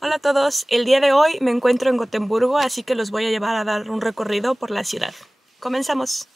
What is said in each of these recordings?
Hola a todos, el día de hoy me encuentro en Gotemburgo, así que los voy a llevar a dar un recorrido por la ciudad. Comenzamos.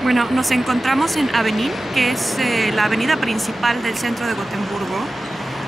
Bueno, nos encontramos en Avenir, que es eh, la avenida principal del centro de Gotemburgo.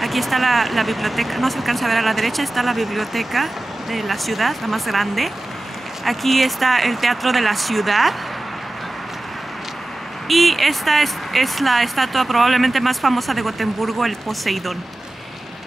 Aquí está la, la biblioteca, no se alcanza a ver a la derecha, está la biblioteca de la ciudad, la más grande. Aquí está el Teatro de la Ciudad, y esta es, es, la estatua probablemente más famosa de Gotemburgo, el Poseidón.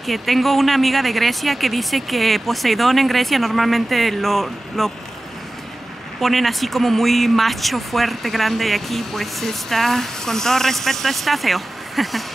Que tengo una amiga de Grecia que dice que Poseidón en Grecia normalmente lo, lo ponen así como muy macho, fuerte, grande y aquí pues está, con todo respeto, está feo.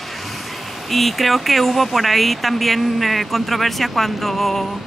y creo que hubo por ahí también eh, controversia cuando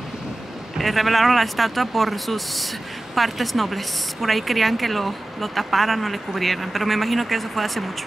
eh, revelaron la estatua por sus partes nobles. Por ahí querían que lo, lo taparan o le cubrieran, pero me imagino que eso fue hace mucho.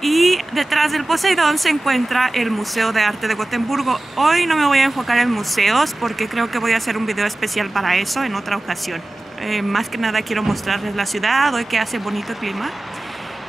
Y detrás del Poseidón se encuentra el Museo de Arte de Gotemburgo. Hoy no me voy a enfocar en museos porque creo que voy a hacer un video especial para eso en otra ocasión. Eh, más que nada quiero mostrarles la ciudad, hoy que hace bonito clima.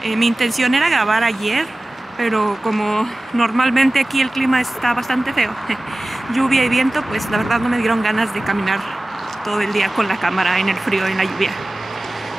Eh, mi intención era grabar ayer, pero como normalmente aquí el clima está bastante feo, lluvia y viento, pues la verdad no me dieron ganas de caminar todo el día con la cámara en el frío, en la lluvia.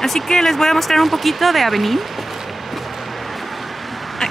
Así que les voy a mostrar un poquito de Avenir.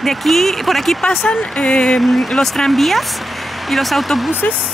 De aquí, por aquí pasan eh, los tranvías y los autobuses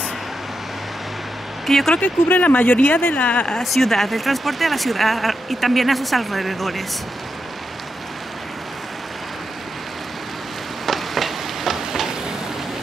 que yo creo que cubre la mayoría de la ciudad, del transporte de la ciudad y también a sus alrededores.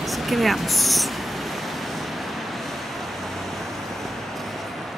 Así que veamos.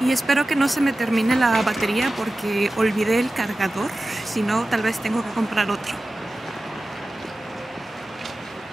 Y espero que no se me termine la batería porque olvidé el cargador, si no tal vez tengo que comprar otro.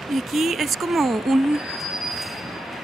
Y aquí es como un...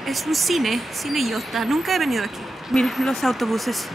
es un cine, cine Iota, nunca he venido aquí. Miren, los autobuses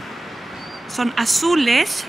son azules.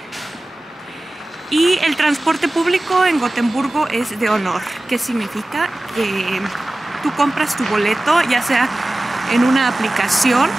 Y el transporte público en Gotemburgo es de honor, que significa que tú compras tu boleto, ya sea en una aplicación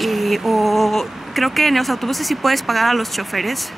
eh, o creo que en los autobuses sí puedes pagar a los choferes.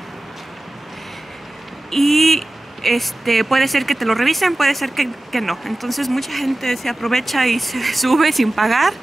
Y este, puede ser que te lo revisen, puede ser que, que, no. Entonces mucha gente se aprovecha y se sube sin pagar,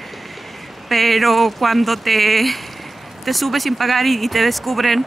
pero cuando te, te subes sin pagar y, te descubren,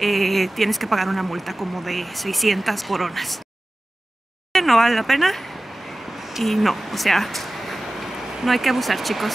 eh, tienes que pagar una multa como de 600 coronas. No vale la pena y no, o sea, no hay que abusar chicos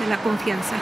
de la confianza.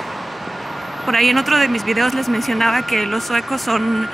Por ahí en otro de mis videos les mencionaba que los suecos son,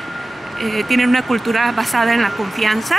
eh, tienen una cultura basada en la confianza.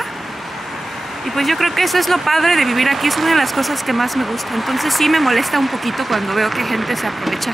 Y pues yo creo que eso es lo padre de vivir aquí, es una de las cosas que más me gusta. Entonces sí me molesta un poquito cuando veo que gente se aprovecha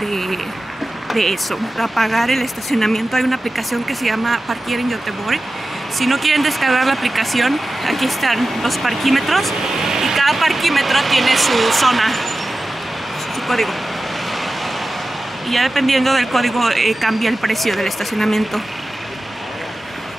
de, de eso. Para pagar el estacionamiento hay una aplicación que se llama Parkier en Göteborg. Si no quieren descargar la aplicación, aquí están los parquímetros y cada parquímetro tiene su zona, su código y ya dependiendo del código eh, cambia el precio del estacionamiento.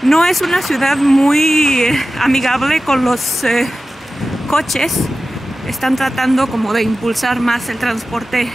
No es una ciudad muy eh, amigable con los eh, coches. Están tratando como de impulsar más el transporte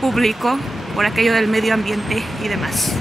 público por aquello del medio ambiente y demás.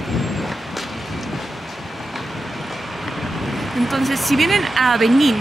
Entonces, si vienen a Avenir,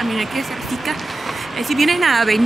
a mí aquí es Artica, si vienen a eh,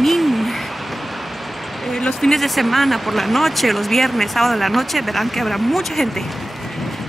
los fines de semana, por la noche, los viernes, sábado de la noche, verán que habrá mucha gente.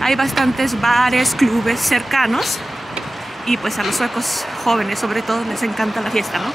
Hay bastantes bares, clubes cercanos y pues a los suecos jóvenes sobre todo les encanta la fiesta, ¿no?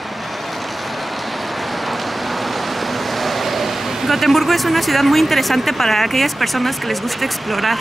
Gotemburgo es una ciudad muy interesante para aquellas personas que les gusta explorar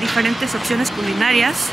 diferentes opciones culinarias,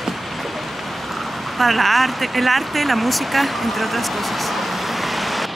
para el arte, la música, entre otras cosas.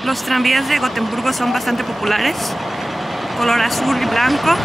Los tranvías de Gotemburgo son bastante populares, color azul y blanco.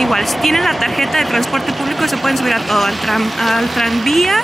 Igual, si tienen la tarjeta de transporte público se pueden subir a todo, al, tram, al tranvía,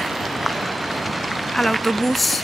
al autobús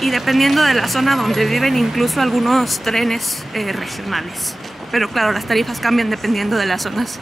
y dependiendo de la zona donde viven incluso algunos trenes eh, regionales. Pero claro, las tarifas cambian dependiendo de las zonas.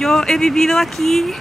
Yo he vivido aquí,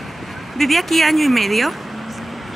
viví aquí año y medio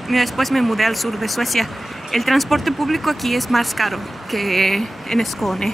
y después me mudé al sur de Suecia. El transporte público aquí es más caro que en Skåne.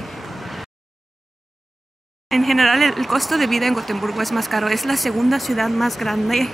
En general el costo de vida en Gotemburgo es más caro. Es la segunda ciudad más grande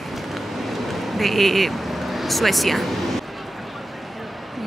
de Suecia.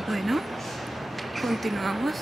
Bueno, Continuamos.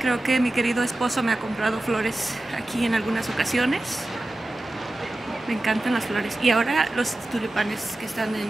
Creo que mi querido esposo me ha comprado flores aquí en algunas ocasiones. Me encantan las flores. Y ahora los tulipanes que están en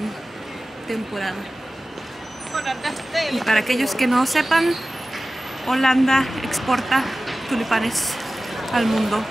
temporada. Y para aquellos que no sepan, Holanda exporta tulipanes al mundo.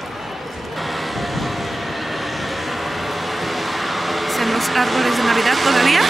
Son los árboles de Navidad todavía.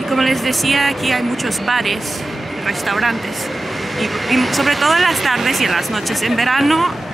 Y como les decía, aquí hay muchos bares, restaurantes. Y, y sobre todo en las tardes y en las noches. En verano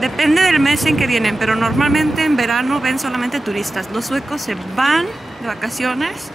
Depende del mes en que vienen, pero normalmente en verano ven solamente turistas. Los suecos se van de vacaciones,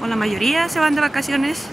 o la mayoría se van de vacaciones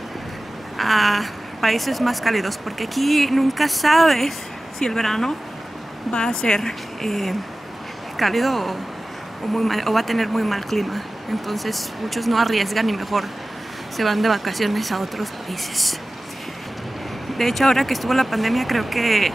a países más cálidos, porque aquí nunca sabes si el verano va a ser eh, cálido o, va a tener muy mal clima. Entonces muchos no arriesgan y mejor se van de vacaciones a otros países. De hecho, ahora que estuvo la pandemia, creo que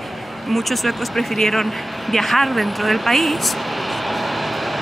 muchos suecos prefirieron viajar dentro del país.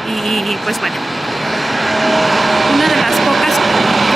Y pues bueno, una de las pocas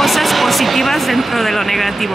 cosas positivas dentro de lo negativo.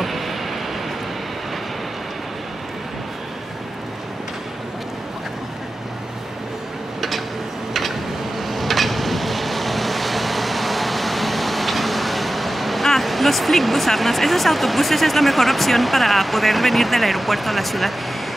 Ah, los Flickbusarnas, esos autobuses es la mejor opción para poder venir del aeropuerto a la ciudad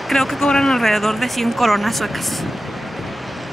creo que cobran alrededor de 100 coronas suecas.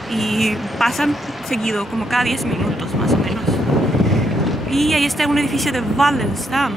Y pasan seguido, como cada 10 minutos más o menos. Y ahí está un edificio de Wallenstam.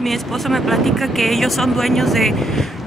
Mi esposo me platica que ellos son dueños de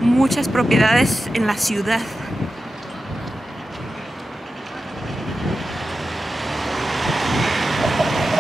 muchas propiedades en la ciudad.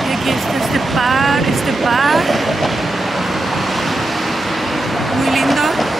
Y aquí está este par, este par. Muy lindo.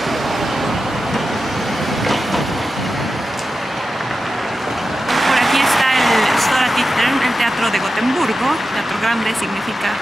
el Teatro Grande significa,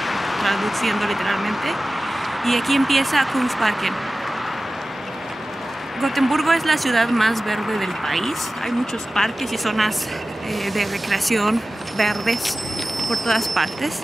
traduciendo literalmente, y aquí empieza Kunstparken. Gotemburgo es la ciudad más verde del país, hay muchos parques y zonas eh, de recreación verdes por todas partes.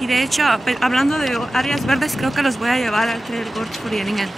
Y de hecho, hablando de áreas verdes, creo que los voy a llevar al Trädgårdsföreningen,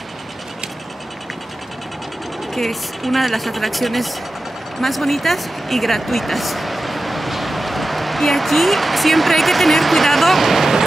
que es una de las atracciones más bonitas y gratuitas. Y aquí siempre hay que tener cuidado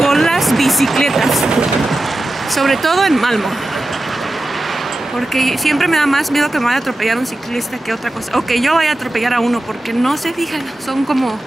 con las bicicletas, sobre todo en Malmo. Porque siempre me da más miedo que me vaya a atropellar un ciclista que otra cosa. O que yo vaya a atropellar a uno, porque no se fijan, son como,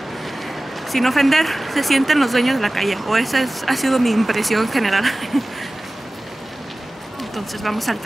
sin ofender, se sienten los dueños de la calle. O esa ha sido mi impresión general. Entonces vamos al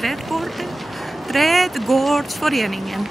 Trädgårdsföreningen.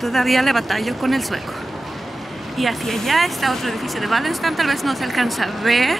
Todavía le batallo con el sueco y hacia allá está otro edificio de Wallenstam, tal vez no se alcanza a ver.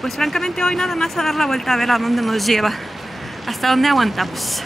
pues francamente hoy nada más a dar la vuelta a ver a dónde nos lleva, hasta dónde aguantamos,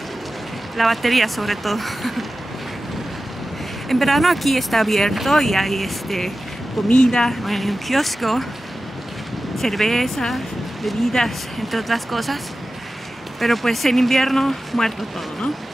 la batería sobre todo. en verano aquí está abierto y hay este, comida, hay un kiosco, cervezas, bebidas, entre otras cosas, pero pues en invierno muerto todo, ¿no?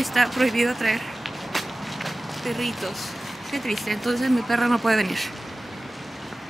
Está prohibido traer perritos. Qué triste, entonces mi perra no puede venir.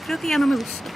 Creo que ya no me gusta.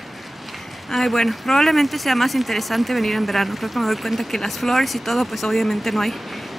Ay, bueno, probablemente sea más interesante venir en verano. Creo que me doy cuenta que las flores y todo, pues obviamente no hay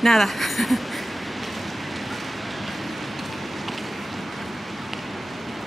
nada.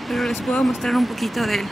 Pero les puedo mostrar un poquito del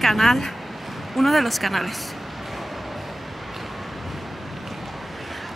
canal, uno de los canales.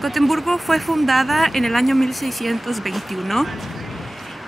Gotemburgo fue fundada en el año 1621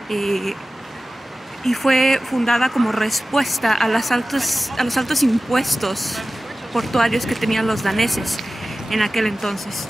eh, y fue fundada como respuesta a, los altos impuestos portuarios que tenían los daneses en aquel entonces.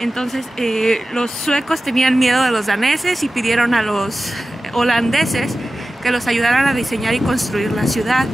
Entonces eh, los suecos tenían miedo de los daneses y pidieron a los holandeses que los ayudaran a diseñar y construir la ciudad.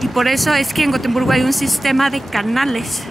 Y por eso es que en Gotemburgo hay un sistema de canales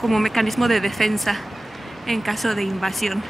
como mecanismo de defensa en caso de invasión,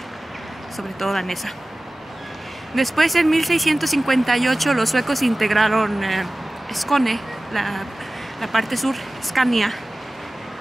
sobre todo danesa. Después, en 1658, los suecos integraron eh, Skåne, la, parte sur, Scania,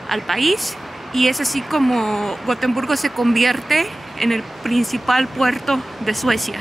al país y es así como Gotemburgo se convierte en el principal puerto de Suecia.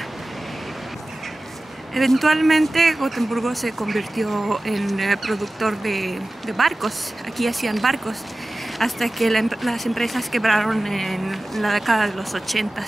Eventualmente Gotemburgo se convirtió en eh, productor de, de, barcos, aquí hacían barcos, hasta que la, las empresas quebraron en la década de los 80.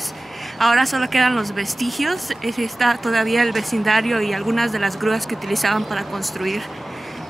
Ahora solo quedan los vestigios, está todavía el vecindario y algunas de las grúas que utilizaban para construir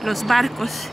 los barcos.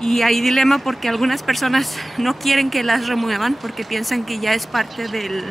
Y hay dilema porque algunas personas no quieren que las remuevan porque piensan que ya es parte del,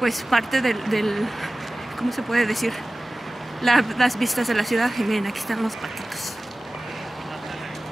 pues parte del, del ¿cómo se puede decir? La, las vistas de la ciudad. Y miren, aquí están los patitos.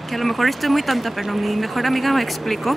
Que a lo mejor estoy muy tonta, pero mi mejor amiga me explicó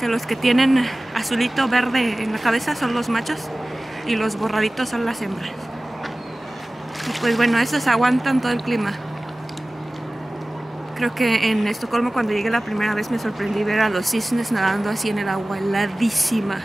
que los que tienen azulito verde en la cabeza son los machos y los borraditos son las hembras. Y pues bueno, esos aguantan todo el clima. Creo que en Estocolmo cuando llegué la primera vez me sorprendí ver a los cisnes nadando así en el agua heladísima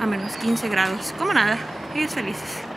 a menos 15 grados. Como nada, ellos felices.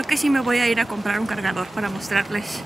Creo que sí me voy a ir a comprar un cargador para mostrarles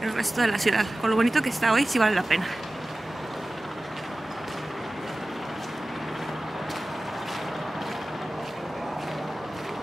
el resto de la ciudad. Con lo bonito que está hoy, sí vale la pena.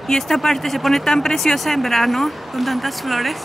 Y esta parte se pone tan preciosa en verano, con tantas flores.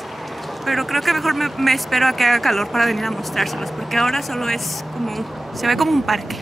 Pero creo que mejor me, me, espero a que haga calor para venir a mostrárselos, porque ahora solo es como, se ve como un parque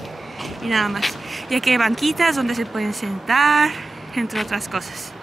y nada más. Y aquí hay banquitas donde se pueden sentar, entre otras cosas.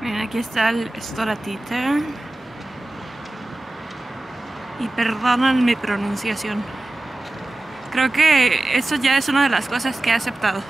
Miren, aquí está el Storatiter. Y perdonan mi pronunciación. Creo que eso ya es una de las cosas que he aceptado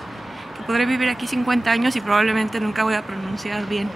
podré vivir aquí 50 años y probablemente nunca voy a pronunciar bien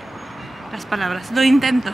las palabras. Lo intento,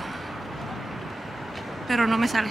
pero no me sale.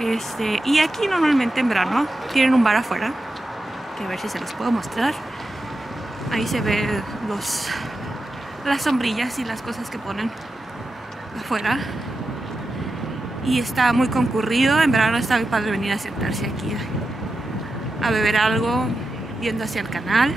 Este, y aquí normalmente en verano tienen un bar afuera, que a ver si se los puedo mostrar. Ahí se ve los, las sombrillas y las cosas que ponen afuera. Y está muy concurrido, en verano está muy padre venir a sentarse aquí a beber algo, viendo hacia el canal.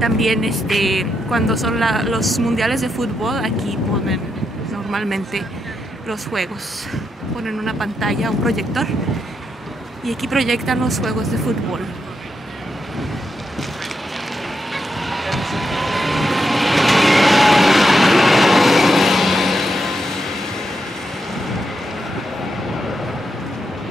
También este, cuando son los mundiales de fútbol, aquí ponen normalmente los juegos. Ponen una pantalla, un proyector, y aquí proyectan los juegos de fútbol. de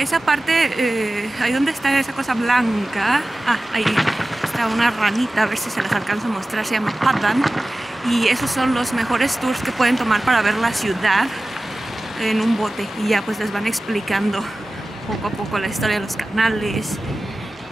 esa parte, eh, ahí donde está esa cosa blanca, ah, ahí está una ranita, a ver si se las alcanzo a mostrar, se llama Paddan, y esos son los mejores tours que pueden tomar para ver la ciudad en un bote, y ya pues les van explicando poco a poco la historia de los canales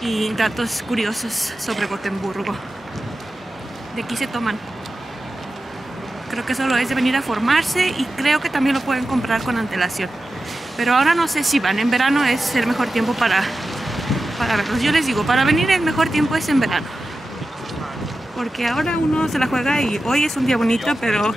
y datos curiosos sobre Gotemburgo. De aquí se toman. Creo que solo es de venir a formarse y creo que también lo pueden comprar con antelación. Pero ahora no sé si van. En verano es el mejor tiempo para, para verlos. Yo les digo, para venir el mejor tiempo es en verano. Porque ahora uno se la juega y hoy es un día bonito, pero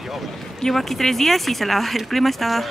llevo aquí tres días y el clima está,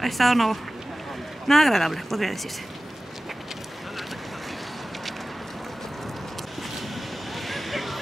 ha estado no, nada agradable, podría decirse.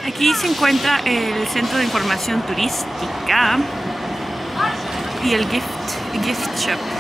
Aquí se encuentra el Centro de Información Turística y el gift Shop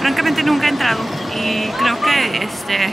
francamente nunca he entrado y creo que este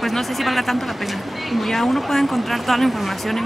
pues no sé si valga tanto la pena. Como ya uno puede encontrar toda la información en,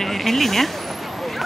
eh, en línea.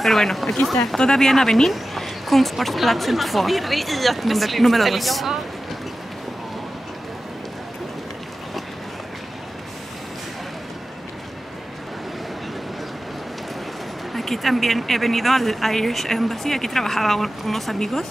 Pero bueno, aquí está, todavía en Avenir Kungsportsplatsen 2 número 2 Aquí también he venido al Irish Embassy, aquí trabajaba unos amigos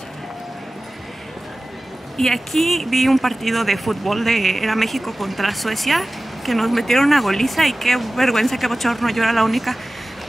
y aquí vi un partido de fútbol de era México contra Suecia, que nos metieron una goliza y qué vergüenza, qué bochorno. Yo era la única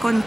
con,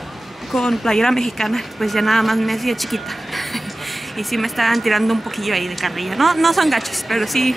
con playera mexicana, pues ya nada más Messi de chiquita. y sí me estaban tirando un poquillo ahí de carrilla. No, no son gachos, pero sí,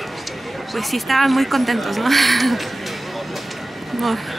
pues sí estaban muy contentos, ¿no? no.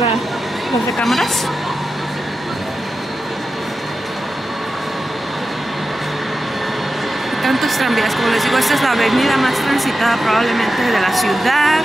Los de cámaras. tantos tranvías, como les digo, esta es la avenida más transitada probablemente de la ciudad.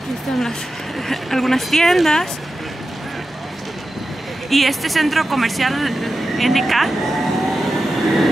Aquí están las, algunas tiendas. Y este centro comercial NK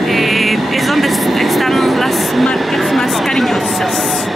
eh, es donde están las marcas más cariñosas.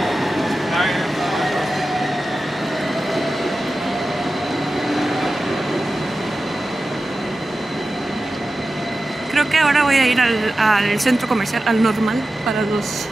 Que ahora voy a ir al, al centro comercial, al normal, para los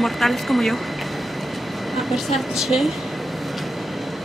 mortales como yo. A Versace.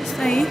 Está ahí.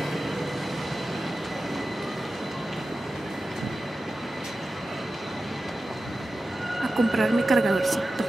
A comprar mi cargadorcito.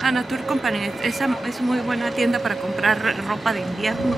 A Nature Company. Esa es muy buena tienda para comprar ropa de invierno.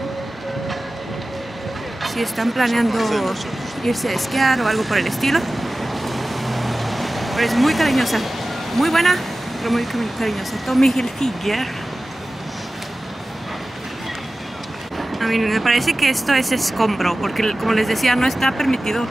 Si están planeando irse a esquiar o algo por el estilo. Pero es muy cariñosa. Muy buena, pero muy cariñosa. Tommy Hilfiger. A mí me parece que esto es escombro, porque como les decía, no está permitido,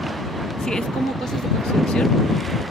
si es como cosas de construcción,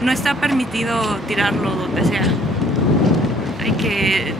no está permitido tirarlo donde sea. Hay que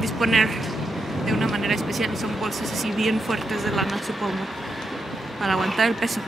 disponer de una manera especial y son bolsas así bien fuertes de lana, supongo, para aguantar el peso.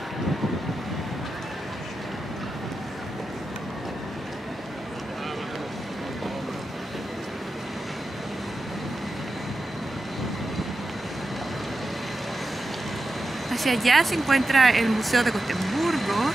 Hacia allá se encuentra el Museo de Gotemburgo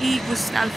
y Gustav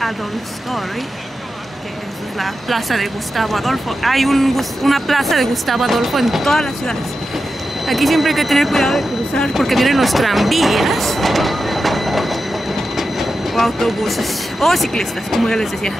Adolfstorg, que es la plaza de Gustavo Adolfo. Hay un, una plaza de Gustavo Adolfo en todas las ciudades. Aquí siempre hay que tener cuidado de cruzar porque vienen los tranvías o autobuses o ciclistas, como ya les decía.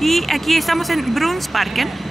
Y aquí estamos en Brunsparken.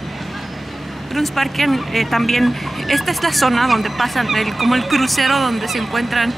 Brunsparken eh, también, esta es la zona donde pasan, el, como el crucero donde se encuentran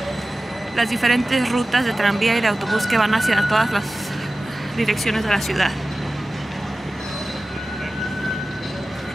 las diferentes rutas de tranvía y de autobús que van hacia todas las direcciones de la ciudad.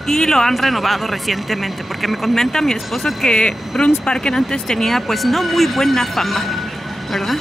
Y lo han renovado recientemente, porque me comenta mi esposo que Brunsparken antes tenía pues no muy buena fama, ¿verdad?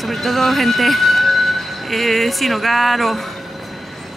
Sobre todo gente eh, sin hogar o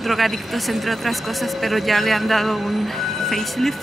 drogadictos entre otras cosas, pero ya le han dado un facelift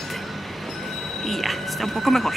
y ya, está un poco mejor.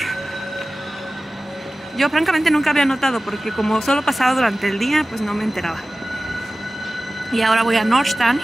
Yo francamente nunca había notado porque como solo pasaba durante el día, pues no me enteraba. Y ahora voy a Nordstrand,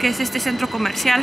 que es este centro comercial,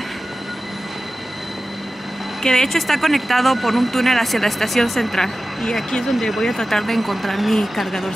que de hecho está conectado por un túnel hacia la estación central. Y aquí es donde voy a tratar de encontrar mi cargador.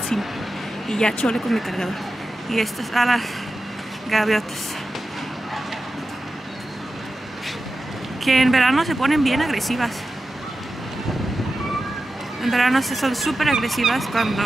Y ya chole con mi cargador. Y estas a las gaviotas. Que en verano se ponen bien agresivas. En verano se son súper agresivas cuando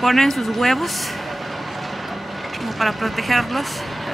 ponen sus huevos como para protegerlos.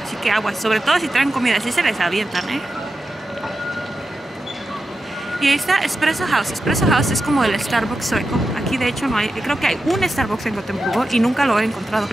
Así que aguas, sobre todo si traen comida, así se les avientan, ¿eh? Y ahí está Espresso House. Espresso House es como el Starbucks sueco. Aquí de hecho no hay, creo que hay un Starbucks en Gotemburgo y nunca lo he encontrado.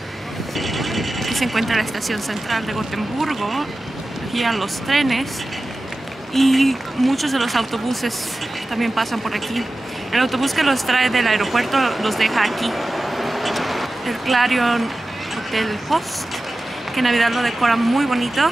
Aquí se encuentra la estación central de Gotemburgo, a los trenes y muchos de los autobuses también pasan por aquí. El autobús que los trae del aeropuerto los deja aquí. El Clarion Hotel Post, que en Navidad lo decora muy bonito.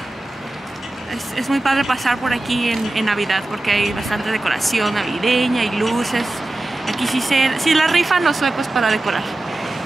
Es, es muy padre pasar por aquí en, en, Navidad porque hay bastante decoración navideña y luces. Aquí sí, se, sí la rifan los suecos para decorar.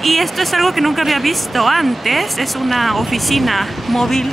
Y esto es algo que nunca había visto antes. Es una oficina móvil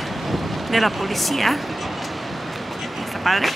de la policía. Está padre.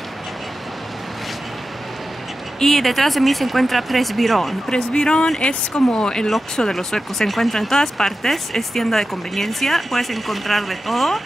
Y detrás de mí se encuentra Presbyrón. Presbyrón es como el Oxxo de los suecos. Se encuentra en todas partes. Es tienda de conveniencia. Puedes encontrar de todo.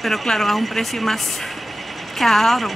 Pero claro, a un precio más caro.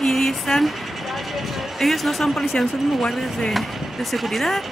Y ahí están. Ellos no son policías, son como guardias de seguridad.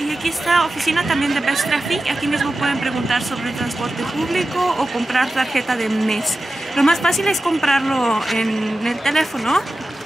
Y aquí está oficina también de Best Traffic. Aquí mismo pueden preguntar sobre el transporte público o comprar tarjeta de mes. Lo más fácil es comprarlo en el teléfono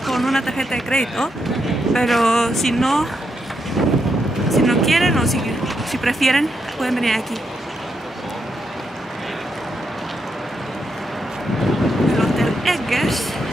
con una tarjeta de crédito, pero si no, si no quieren o si, si prefieren, pueden venir aquí. El Hotel Eggers.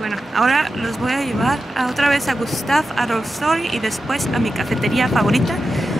Bueno, ahora los voy a llevar a otra vez a Gustav Adolf Story y después a mi cafetería favorita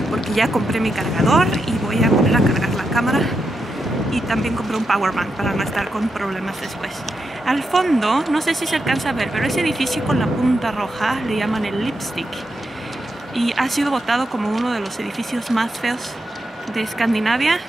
porque ya compré mi cargador y voy a poner a cargar la cámara y también compré un power bank para no estar con problemas después. Al fondo, no sé si se alcanza a ver, pero ese edificio con la punta roja le llaman el lipstick y ha sido votado como uno de los edificios más feos de Escandinavia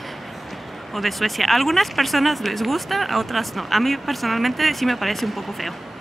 o de Suecia. A algunas personas les gusta, a otras no. A mí personalmente sí me parece un poco feo.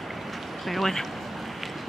Pero bueno,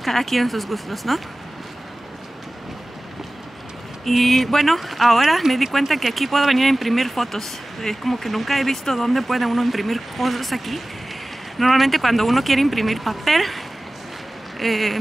cada quien sus gustos, ¿no? Y bueno, ahora me di cuenta que aquí puedo venir a imprimir fotos. Es como que nunca he visto dónde puede uno imprimir cosas aquí. Normalmente cuando uno quiere imprimir papel, eh,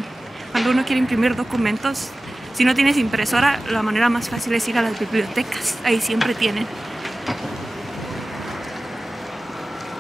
cuando uno quiere imprimir documentos, si no tienes impresora, la manera más fácil es ir a las bibliotecas. Ahí siempre tienen.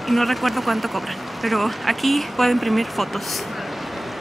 Y no recuerdo cuánto cobran, pero aquí puedo imprimir fotos.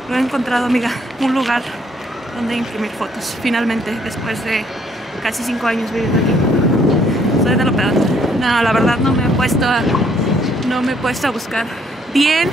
Lo he encontrado, amiga, un lugar donde imprimir fotos. Finalmente, después de casi cinco años viviendo aquí. Soy de lo peor. No, la verdad no me he puesto a, no me he puesto a buscar bien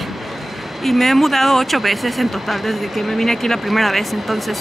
y me he mudado ocho veces en total desde que me vine aquí la primera vez. Entonces,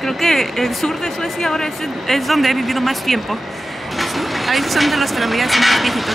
creo que el sur de Suecia ahora es, es donde he vivido más tiempo. Ahí son de los tranvías más viejitos.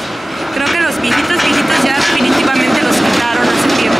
Creo que los viejitos, viejitos ya definitivamente los quitaron hace tiempo.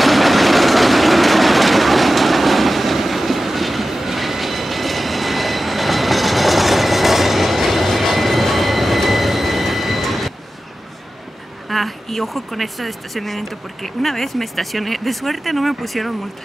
Ah, y ojo con esto de estacionamiento porque una vez me estacioné, de suerte no me pusieron multa.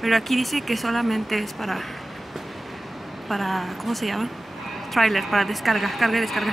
Pero aquí dice que solamente es para para ¿cómo se llama? Trailer, para descarga, carga y descarga.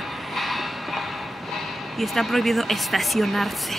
Y está prohibido estacionarse.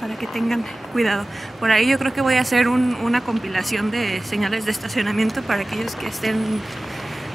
Para que tengan cuidado. Por ahí yo creo que voy a hacer un- una compilación de señales de estacionamiento para aquellos que estén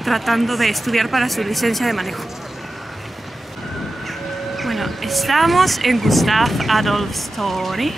tratando de estudiar para su licencia de manejo. Estamos en Gustav Adolf Story.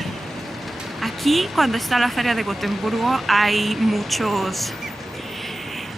Aquí, cuando está la feria de Gotemburgo, hay muchos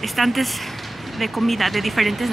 estantes de comida de diferentes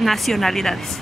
nacionalidades.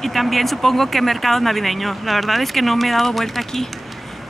Y también supongo que mercado navideño. La verdad es que no me he dado vuelta aquí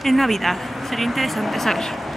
en Navidad. Sería interesante saber.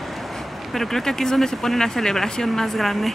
Pero creo que aquí es donde se pone la celebración más grande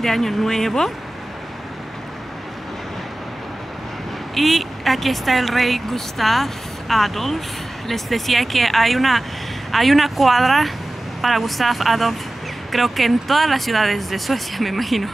de Año Nuevo. Y aquí está el rey Gustav Adolf. Les decía que hay una, hay una cuadra para Gustav Adolf, creo que en todas las ciudades de Suecia, me imagino.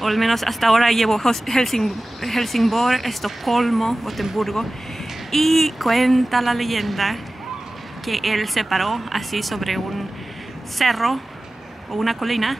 O al menos hasta ahora llevo Helsing, Helsingborg, Estocolmo, Gotemburgo. Y cuenta la leyenda que él se paró así sobre un cerro o una colina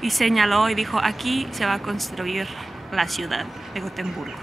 y señaló y dijo, aquí se va a construir la ciudad de Gotemburgo.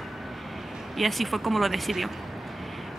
Y así fue como lo decidió.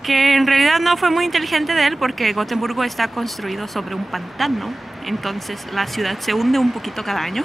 Que en realidad no fue muy inteligente de él porque Gotemburgo está construido sobre un pantano, entonces la ciudad se hunde un poquito cada año.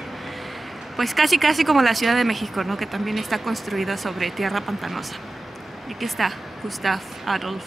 Pues casi casi como la Ciudad de México, ¿no? Que también está construida sobre tierra pantanosa. Y aquí está Gustav Adolf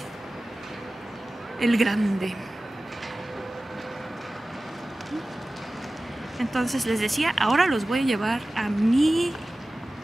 el Grande. Entonces les decía, ahora los voy a llevar a mi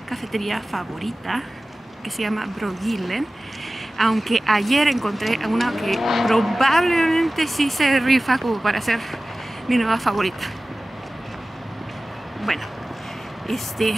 cafetería favorita, que se llama Brogillen. Aunque ayer encontré una que probablemente sí se rifa como para ser mi nueva favorita. Bueno, este.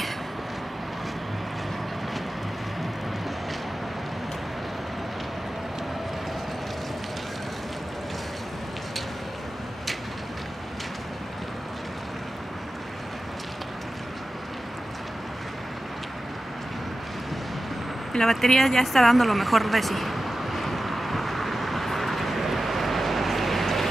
La batería ya está dando lo mejor de sí.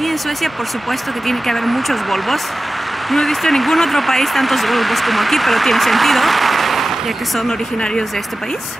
Y en Suecia, por supuesto, que tiene que haber muchos Volvos. No he visto en ningún otro país tantos Volvos como aquí, pero tiene sentido, ya que son originarios de este país.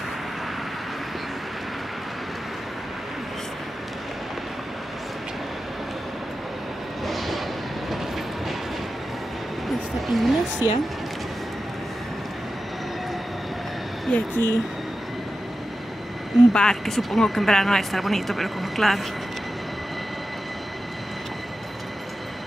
Esta iglesia. Y aquí un bar que supongo que en verano va a estar bonito, pero como claro.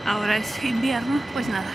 Ahora es invierno, pues nada.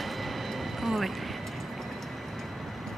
Como ven.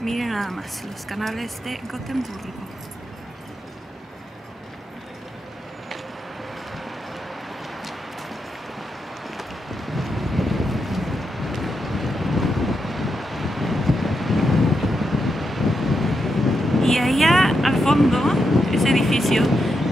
Miren nada más los canales de Gotemburgo. Y allá al fondo, ese edificio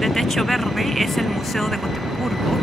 de techo verde es el Museo de Gotemburgo,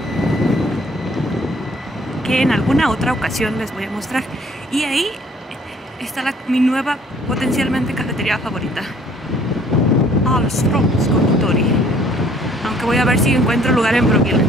que en alguna otra ocasión les voy a mostrar. Y ahí está la- mi nueva, potencialmente cafetería favorita. Alstroms Conditori. Aunque voy a ver si encuentro lugar en Brooklyn.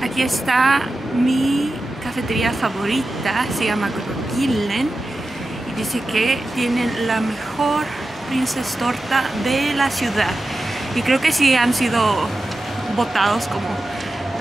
Aquí está mi cafetería favorita, se llama Brooklyn. Y dice que tienen la mejor Princess Torta de la ciudad. Y creo que sí han sido votados como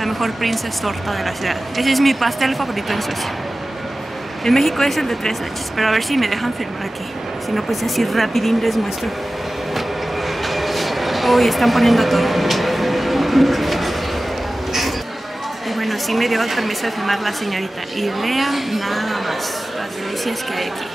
la mejor Princess Torta de la ciudad. Ese es mi pastel favorito en Suecia. En México es el de tres leches, pero a ver si me dejan filmar aquí. Si no, pues así rapidín les muestro. Uy, están poniendo todo. Y bueno, sí me dio el permiso de filmar la señorita. Y vean nada más las delicias que hay aquí.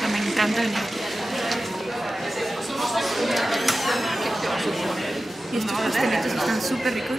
Que me encanta venir aquí. Y estos pastelitos están súper ricos.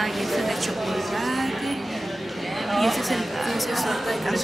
Ay, este es de chocolate. Y ese es el princess torta de café.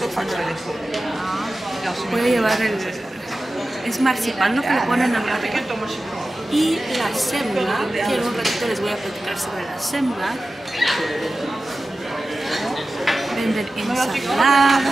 Voy a llevar el... Es marzipan lo que le ponen al arriba. Y la sembla, que en un ratito les voy a platicar sobre la sembla. Venden ensaladas,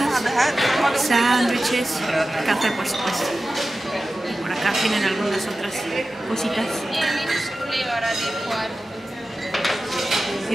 sándwiches, café por supuesto. Y por acá tienen algunas otras cositas.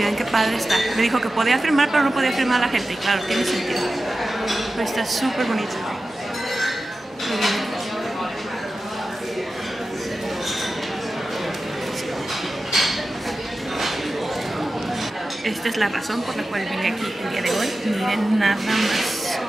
Ven qué padre está. Me dijo que podía firmar, pero no podía firmar a la gente. Y claro, tiene sentido. Pero está súper bonito. Esta es la razón por la cual vine aquí el día de hoy. Miren nada más.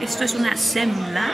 Esto es una semla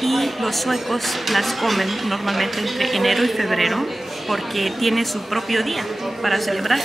y los suecos las comen normalmente entre enero y febrero porque tiene su propio día para celebrar,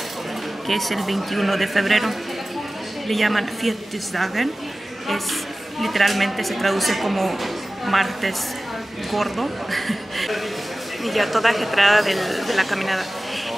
que es el 21 de febrero. Le llaman Viertisdagen, es literalmente se traduce como martes gordo. y ya toda ajetrada del, de la caminada.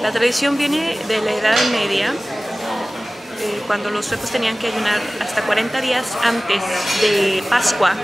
La tradición viene de la Edad Media, eh, cuando los suecos tenían que ayunar hasta 40 días antes de Pascua.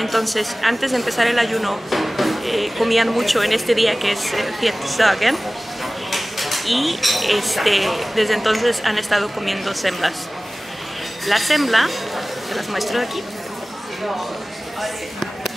Entonces, antes de empezar el ayuno, eh, comían mucho en este día que es Viertisdagen. Y este, desde entonces han estado comiendo semblas. La sembla, te las muestro aquí,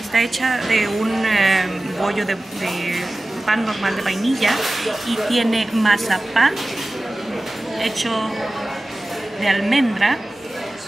está hecha de un eh, bollo de, de pan normal de vainilla y tiene mazapán hecho de almendra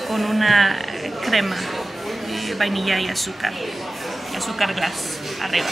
con una crema vainilla y azúcar, y azúcar glass arriba.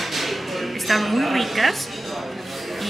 Están muy ricas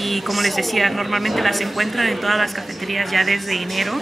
y como les decía, normalmente las encuentran en todas las cafeterías ya desde enero,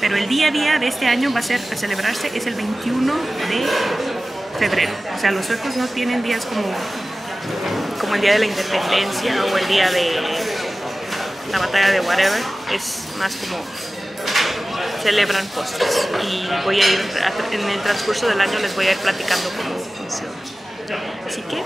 pero el día a día de este año va a ser a celebrarse es el 21 de febrero. O sea, los suecos no tienen días como, como el día de la independencia o el día de la batalla de whatever, es más como celebran postres y voy a ir en el transcurso del año les voy a ir platicando cómo funciona. Así que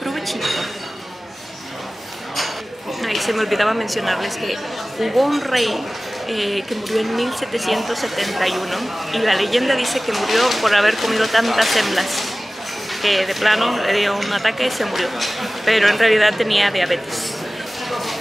provechito. Ahí se me olvidaba mencionarles que hubo un rey eh, que murió en 1771 y la leyenda dice que murió por haber comido tantas hembras que de plano le dio un ataque y se murió, pero en realidad tenía diabetes.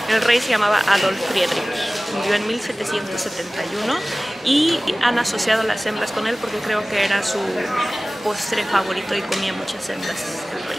El rey se llamaba Adolf Friedrich, murió en 1771 y han asociado las hembras con él porque creo que era su postre favorito y comía muchas hembras el rey.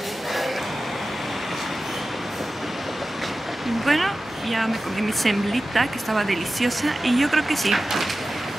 Bueno, ya me comí mi semblita que estaba deliciosa y yo creo que sí,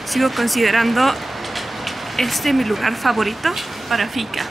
sigo considerando este mi lugar favorito para fika.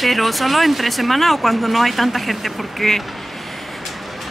Pero solo entre semana o cuando no hay tanta gente porque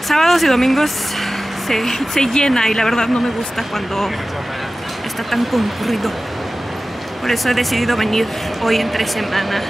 sábados y domingos se, se llena y la verdad no me gusta cuando está tan concurrido. Por eso he decidido venir hoy entre semana.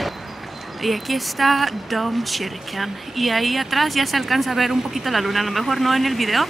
Y aquí está Dom Shirikan. Y ahí atrás ya se alcanza a ver un poquito la luna. A lo mejor no en el video,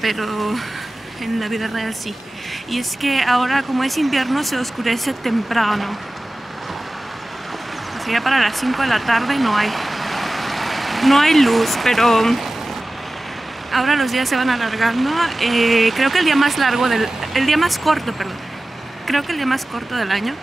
pero en la vida real sí. Y es que ahora como es invierno se oscurece temprano. O sea, ya para las 5 de la tarde no hay no hay luz, pero ahora los días se van alargando. Eh, creo que el día más largo del el día más corto, perdón. Creo que el día más corto del año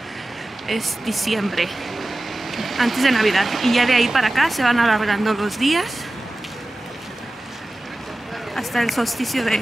es diciembre, antes de Navidad. Y ya de ahí para acá se van alargando los días hasta el solsticio de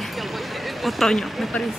otoño, me parece.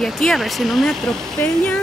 Y aquí, a ver si no me atropella.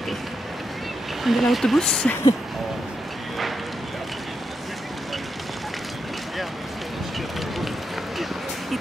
Ok. El autobús.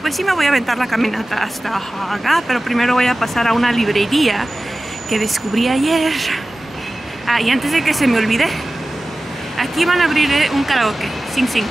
pues sí me voy a aventar la caminata hasta Haga, pero primero voy a pasar a una librería que descubrí ayer. Ah, y antes de que se me olvide, aquí van a abrir eh, un karaoke, Sing Sing.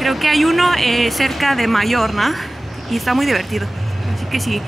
Creo que hay uno eh, cerca de Mayorna y está muy divertido. Así que si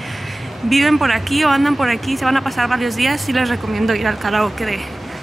viven por aquí o andan por aquí, se van a pasar varios días, sí les recomiendo ir al karaoke de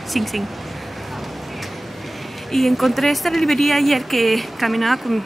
Sing Sing. Y encontré esta librería ayer que caminaba con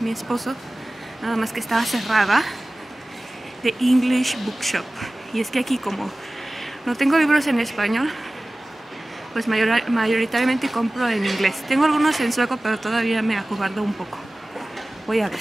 mi esposo, nada más que estaba cerrada, de English Bookshop. Y es que aquí como no tengo libros en español, pues mayor, mayoritariamente compro en inglés. Tengo algunos en sueco, pero todavía me acobardo un poco. Voy a ver.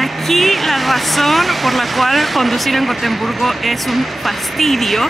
Aquí la razón por la cual conducir en Gotemburgo es un fastidio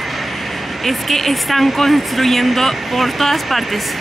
es que están construyendo por todas partes.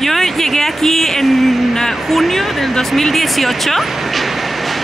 Yo llegué aquí en uh, junio del 2018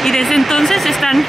y desde entonces están,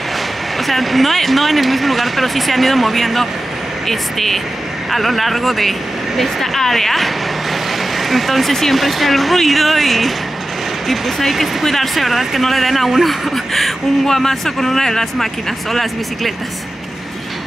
o sea, no, en el mismo lugar, pero sí se han ido moviendo este, a lo largo de, de esta área. Entonces siempre está el ruido y y pues hay que cuidarse, ¿verdad? Que no le den a uno un guamazo con una de las máquinas o las bicicletas.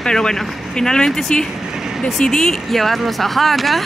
Pero bueno, finalmente sí decidí llevarlos a Haga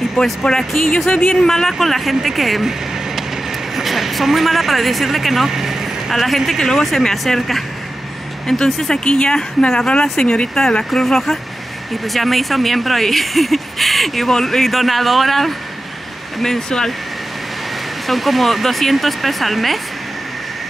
y pues por aquí yo soy bien mala con la gente que... O sea, soy muy mala para decirle que no a la gente que luego se me acerca. Entonces aquí ya me agarró la señorita de la Cruz Roja y pues ya me hizo miembro y, donadora mensual son como 200 pesos al mes.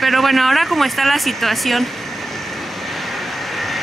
Pero bueno, ahora como está la situación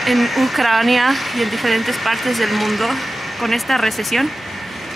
en Ucrania y en diferentes partes del mundo con esta recesión,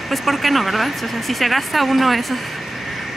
pues ¿por qué no, verdad? O sea, si se gasta uno esos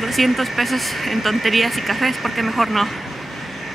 200 pesos en tonterías y cafés, ¿por qué mejor no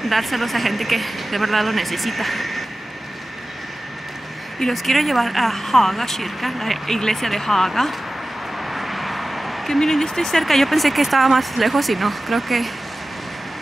dárselos a gente que de verdad lo necesita? Y los quiero llevar a Haga Shirka, la iglesia de Haga. Que miren, yo estoy cerca. Yo pensé que estaba más lejos y no. Creo que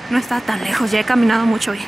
no está tan lejos. Ya he caminado mucho hoy.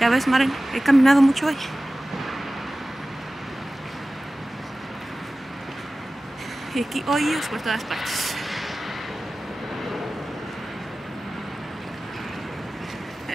Ya ves, Maren, he caminado mucho hoy. Y aquí hoyos por todas partes.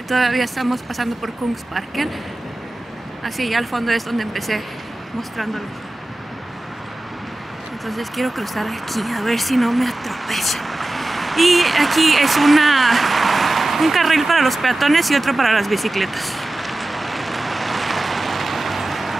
Todavía estamos pasando por Kungsparken. Así, allá al fondo es donde empecé mostrándolo. Entonces quiero cruzar aquí a ver si no me atropellan. Y aquí es una un carril para los peatones y otro para las bicicletas.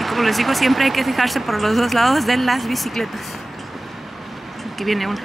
Y como les digo, siempre hay que fijarse por los dos lados de las bicicletas. Aquí viene una.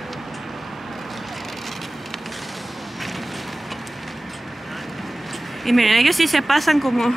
Y miren, ellos sí se pasan como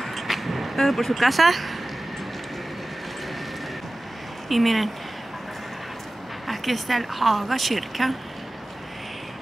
por su casa. Y miren, aquí está el Haga Shirka.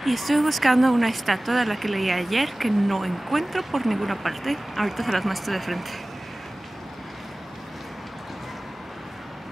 Y estoy buscando una estatua de la que leí ayer que no encuentro por ninguna parte. Ahorita se las muestro de frente.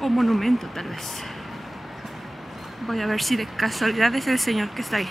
O monumento tal vez. Voy a ver si de casualidad es el señor que está ahí.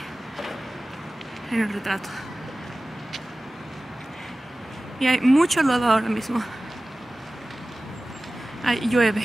En el retrato. Y hay mucho lodo ahora mismo. Ay, llueve.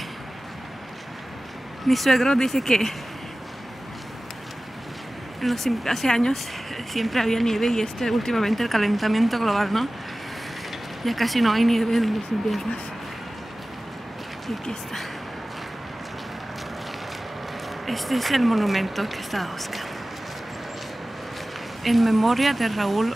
Mi suegro dice que hace años siempre había nieve y este últimamente el calentamiento global, ¿no? Ya casi no hay nieve en los inviernos. Y aquí está. Este es el monumento que estaba buscando. En memoria de Raúl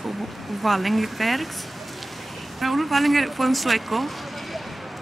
Wallenbergs. Raúl Wallenberg fue un sueco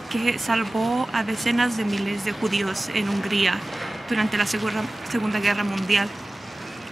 que salvó a decenas de miles de judíos en Hungría durante la Segunda Guerra Mundial.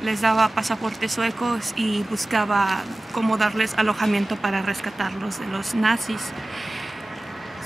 Les daba pasaportes suecos y buscaba cómo darles alojamiento para rescatarlos de los nazis.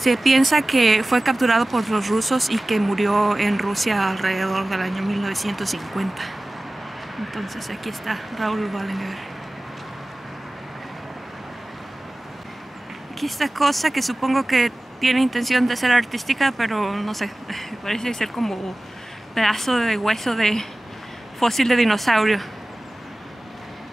Se piensa que fue capturado por los rusos y que murió en Rusia alrededor del año 1950. Entonces aquí está Raúl Wallinger. Aquí esta cosa que supongo que tiene intención de ser artística, pero no sé, parece ser como pedazo de hueso de fósil de dinosaurio.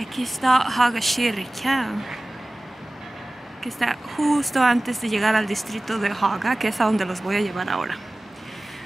Aquí está Hagashirikan, que está justo antes de llegar al distrito de Haga, que es a donde los voy a llevar ahora.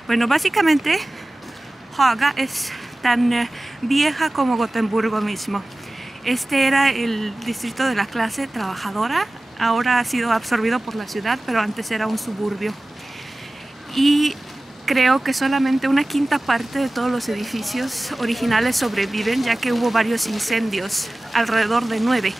Bueno, básicamente Haga es tan eh, vieja como Gotemburgo mismo. Este era el distrito de la clase trabajadora, ahora ha sido absorbido por la ciudad, pero antes era un suburbio. Y creo que solamente una quinta parte de todos los edificios originales sobreviven, ya que hubo varios incendios, alrededor de nueve,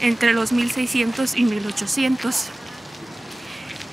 entre los 1600 y 1800.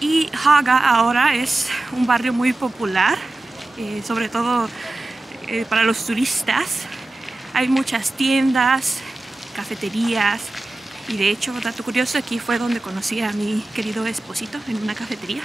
Y Haga ahora es un barrio muy popular, eh, sobre todo eh, para los turistas. Hay muchas tiendas, cafeterías y de hecho, dato curioso, aquí fue donde conocí a mi querido esposito en una cafetería.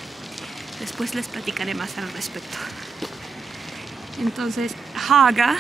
Después les platicaré más al respecto. Entonces, Haga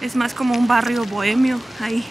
es más como un barrio bohemio, ahí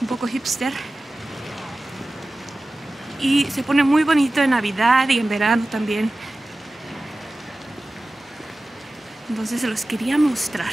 un poco hipster. Y se pone muy bonito en Navidad y en verano también. Entonces se los quería mostrar.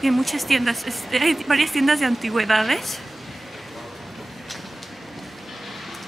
Y muchas tiendas, este, hay varias tiendas de antigüedades.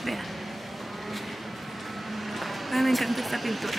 Vean. Ay, me encanta esta pintura.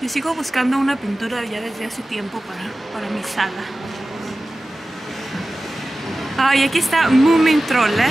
Yo sigo buscando una pintura ya desde hace tiempo para, para mi sala. Ah, y aquí está Moomin Troller.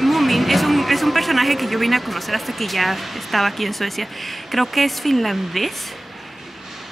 Moomin es un, es un personaje que yo vine a conocer hasta que ya estaba aquí en Suecia. Creo que es finlandés.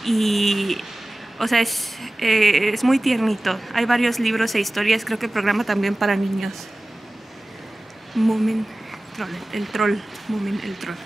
Y, o sea, es, eh, es muy tiernito. Hay varios libros e historias, creo que programa también para niños. Moomin Troll, el troll, Moomin el troll.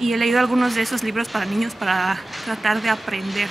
Y he leído algunos de esos libros para niños para tratar de aprender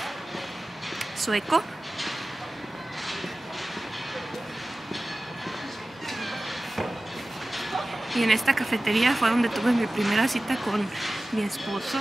sueco. Y en esta cafetería fue donde tuve mi primera cita con mi esposo.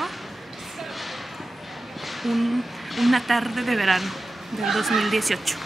Un- una tarde de verano del 2018.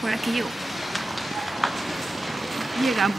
Por aquí llegó. Llegamos.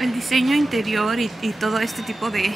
El diseño interior y, todo este tipo de,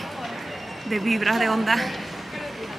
de vibra, de onda,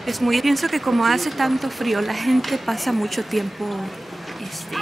es muy... Pienso que como hace tanto frío, la gente pasa mucho tiempo este,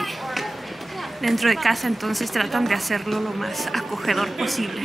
dentro de casa, entonces tratan de hacerlo lo más acogedor posible.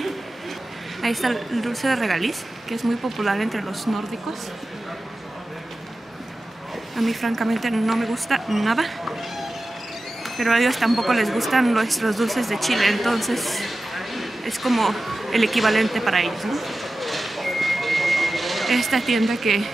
Ahí está el dulce de regaliz, que es muy popular entre los nórdicos. A mí francamente no me gusta nada, pero a ellos tampoco les gustan nuestros dulces de Chile, entonces es como el equivalente para ellos. Esta tienda que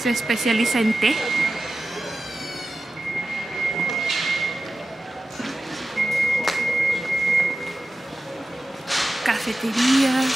se especializa en té. Cafeterías.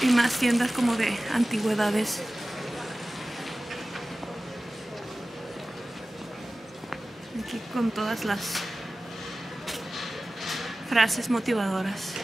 Y más tiendas como de antigüedades. Aquí con todas las frases motivadoras.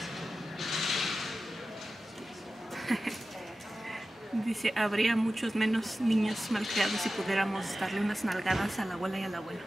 Dice, habría muchos menos niños malcriados si pudiéramos darle unas nalgadas a la abuela y al abuelo.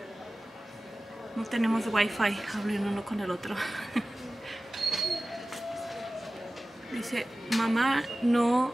No tenemos wifi, hablen uno con el otro. Dice, mamá no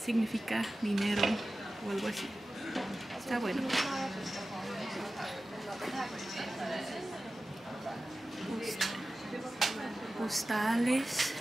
significa dinero o algo así. Está bueno. Post- Postales.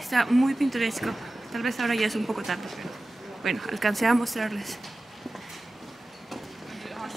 Está muy pintoresco. Tal vez ahora ya es un poco tarde, pero bueno, alcancé a mostrarles.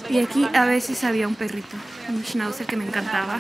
Y aquí a veces había un perrito, un schnauzer que me encantaba.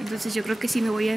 Entonces yo creo que sí me voy a,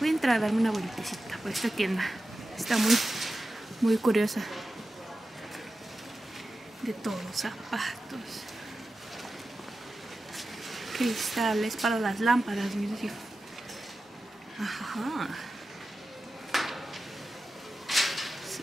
voy a entrar a darme una vueltecita por esta tienda. Está muy, muy curiosa. De todos, zapatos, cristales para las lámparas, mira si- Ajá. Sí.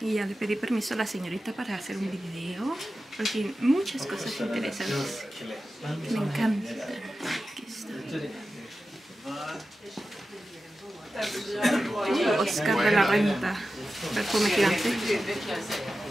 Y ya le pedí permiso a la señorita para hacer un video, porque tiene muchas cosas interesantes que me encantan. Aquí está. Oscar de la Renta, perfume gigante.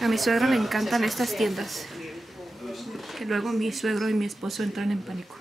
A mi suegra le encantan estas tiendas. Que luego mi suegro y mi esposo entran en pánico.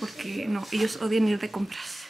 Porque no, ellos odian ir de compras.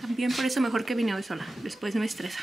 También por eso mejor que vine hoy sola. Después me estresa.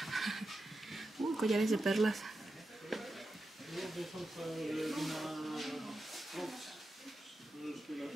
Uy, collares de perlas.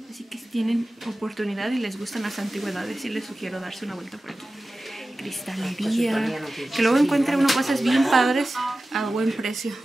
Así que si tienen oportunidad y les gustan las antigüedades, sí les sugiero darse una vuelta por aquí. Cristalería. Que luego encuentren uno cosas bien padres a buen precio.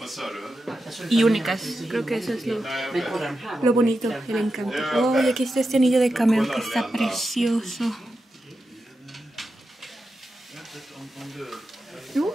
Y únicas. Creo que eso es lo, lo bonito, el encanto. Oh, y aquí está este anillo de cameo que está precioso.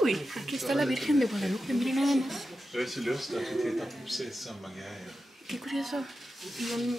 Uy, aquí está la Virgen de Guadalupe, miren nada. Qué curioso. Y,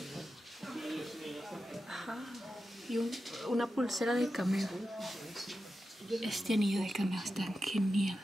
Ajá. Y un- una pulsera de cameo. Este anillo de cameo está genial.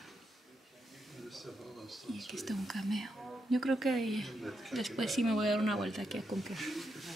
Y aquí está un cameo. Yo creo que después sí me voy a dar una vuelta aquí a comprar.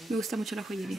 Me gusta mucho la joyería.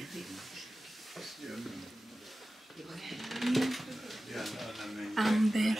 Amber.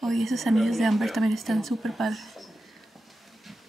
Oye, esos anillos de Amber también están súper padres.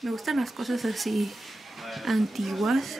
Me gustan las cosas así antiguas.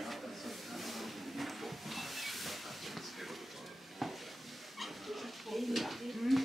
Mm.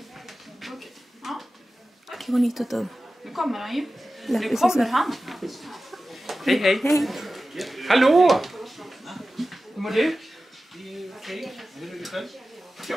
Okay. Ja. Det. Nu kommer han ju. Nu kommer han. Hej, hej. hej. Hallå! Hur mår du? Okej. Hur är det själv? Ja,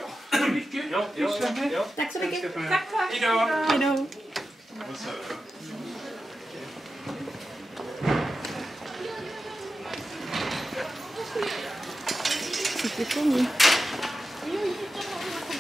mycket. Ja, ja, ja. Tack så mycket. Tack, tack. Hej då. Hej då.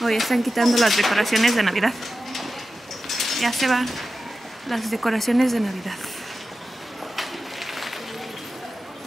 Hoy están quitando las decoraciones de Navidad. Ya se van las decoraciones de Navidad.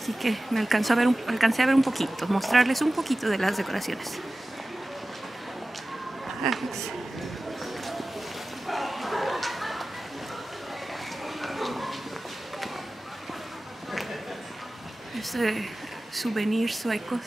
Así que me alcanzó a ver un, alcancé a ver un poquito, mostrarles un poquito de las decoraciones. Este souvenirs suecos.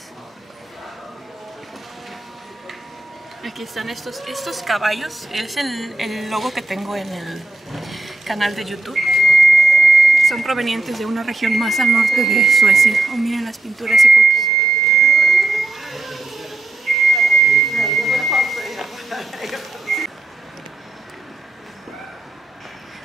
Aquí están estos, estos caballos. Es el, el logo que tengo en el canal de YouTube. Son provenientes de una región más al norte de Suecia. Oh, miren las pinturas y fotos.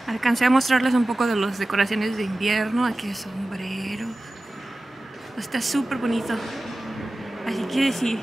Alcancé a mostrarles un poco de las decoraciones de invierno. Aquí sombreros. Está súper bonito. Así que si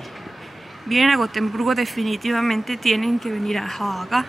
vienen a Gotemburgo definitivamente tienen que venir a Haga.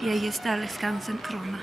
Y ahí está el Skansen Krona.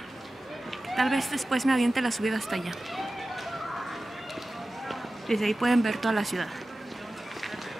Tal vez después me aviente la subida hasta allá. Desde ahí pueden ver toda la ciudad.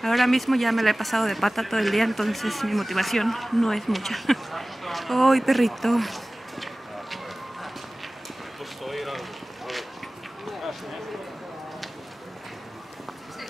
Ahora mismo ya me la he pasado de pata todo el día, entonces mi motivación no es mucha. ¡Ay, perrito!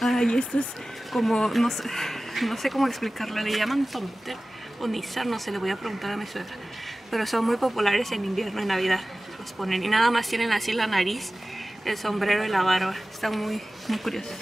Ay, esto es como, no sé, no sé cómo explicarlo, le llaman tomter o nizar, no sé, le voy a preguntar a mi suegra. Pero son muy populares en invierno y Navidad, los ponen. Y nada más tienen así la nariz, el sombrero y la barba. Están muy, muy curiosos.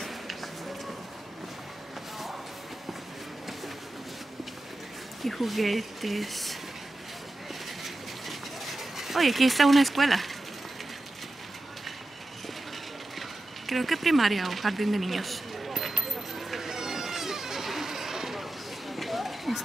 Y juguetes. Oye, aquí está una escuela. Creo que primaria o jardín de niños.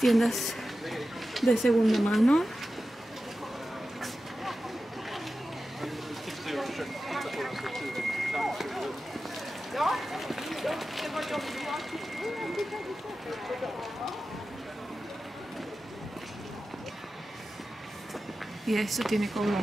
Tiendas de segunda mano. Y esto tiene como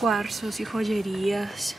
cuarzos y joyerías.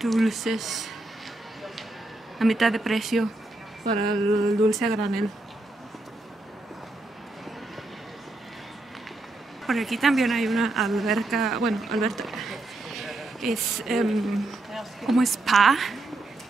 Dulces a mitad de precio para el dulce a granel. Por aquí también hay una alberca, bueno, alberca, es em, como spa,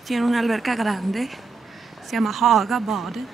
tiene una alberca grande, se llama Haga Badet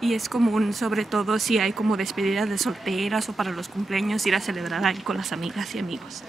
y es común sobre todo si hay como despedidas de solteras o para los cumpleaños ir a celebrar ahí con las amigas y amigos.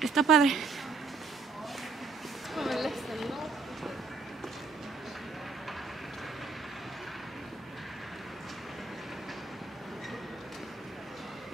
Está padre.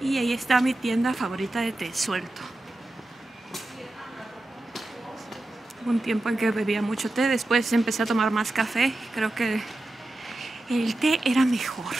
Y ahí está mi tienda favorita de té suelto. Un tiempo en que bebía mucho té, después empecé a tomar más café. Creo que el té era mejor.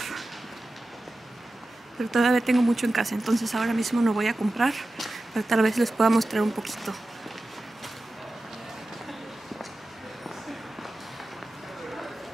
Pero todavía tengo mucho en casa, entonces ahora mismo no voy a comprar, pero tal vez les pueda mostrar un poquito.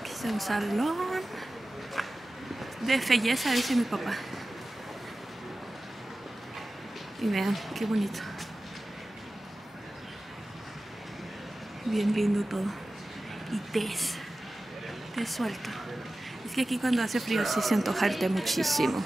Aquí está un salón de belleza, dice mi papá. Y vean, qué bonito. Bien lindo todo. Y tés. Té suelto. Es que aquí cuando hace frío sí se antoja el té muchísimo.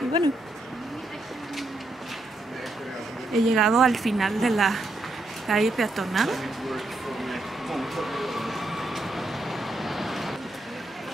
Y bueno. He llegado al final de la calle peatonal.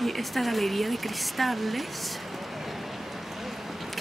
Y esta galería de cristales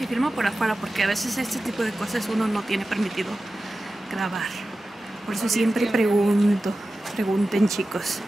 que firmo por afuera porque a veces este tipo de cosas uno no tiene permitido grabar. Por eso siempre pregunto, pregunten chicos.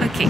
Ok.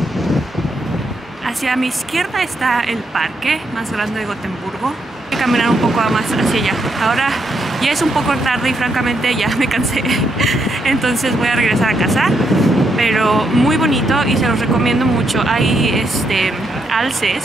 Hacia mi izquierda está el parque más grande de Gotemburgo. Voy a caminar un poco más hacia allá. Ahora ya es un poco tarde y francamente ya me cansé. Entonces voy a regresar a casa pero muy bonito y se los recomiendo mucho. Hay este, alces,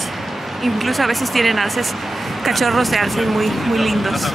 incluso a veces tienen alces, cachorros de alces muy, muy lindos,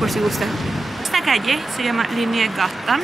por si gustan. Esta calle se llama Línea Gatan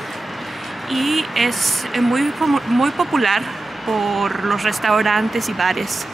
y es muy, muy popular por los restaurantes y bares.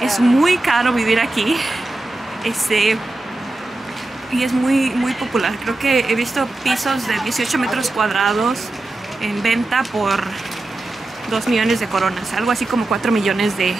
Es muy caro vivir aquí. Este, y es muy, muy popular. Creo que he visto pisos de 18 metros cuadrados en venta por 2 millones de coronas, algo así como 4 millones de,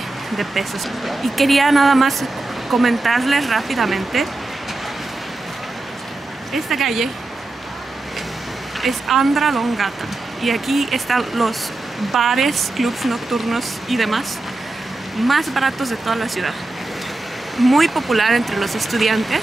pesos. Y quería nada más comentarles rápidamente, esta calle es Andra Longata y aquí están los bares, clubs nocturnos y demás más baratos de toda la ciudad. Muy popular entre los estudiantes.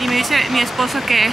Y me dice mi esposo que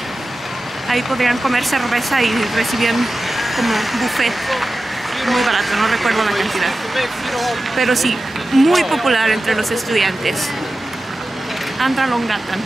ahí podrían comer cerveza y recibían como buffet muy barato, no recuerdo la cantidad. Pero sí, muy popular entre los estudiantes. Andra Longatan.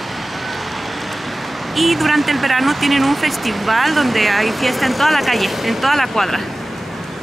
Y durante el verano tienen un festival donde hay fiesta en toda la calle, en toda la cuadra.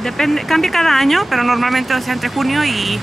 Depende, cambia cada año, pero normalmente o sea entre junio y,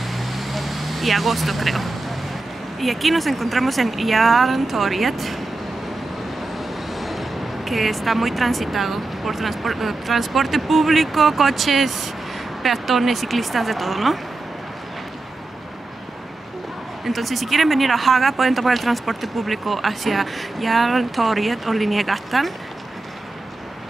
y agosto creo. Y aquí nos encontramos en Jarntorget, que está muy transitado por transporte, transporte público, coches, peatones, ciclistas, de todo, ¿no? Entonces, si quieren venir a Haga, pueden tomar el transporte público hacia Jarntorget o Linjegatan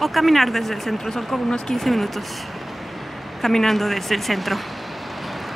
o caminar desde el centro. Son como unos 15 minutos caminando desde el centro.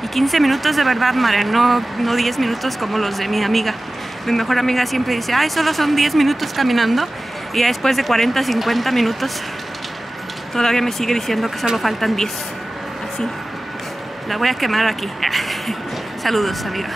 Y 15 minutos de verdad, Mare, no, no 10 minutos como los de mi amiga. Mi mejor amiga siempre dice, ay, solo son 10 minutos caminando. Y ya después de 40, 50 minutos, todavía me sigue diciendo que solo faltan 10. Así. La voy a quemar aquí. Saludos, amiga.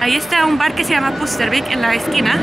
Ahí está un bar que se llama Pustervik en la esquina.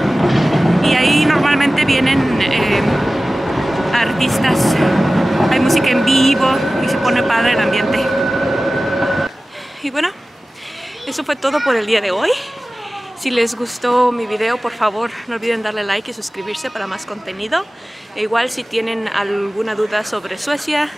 Y ahí normalmente vienen eh, artistas. Hay música en vivo y se pone padre el ambiente. Y bueno, eso fue todo por el día de hoy. Si les gustó mi video, por favor no olviden darle like y suscribirse para más contenido. E igual si tienen alguna duda sobre Suecia,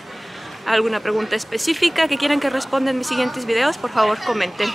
alguna pregunta específica que quieran que responda en mis siguientes videos, por favor comenten.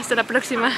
Hasta la próxima.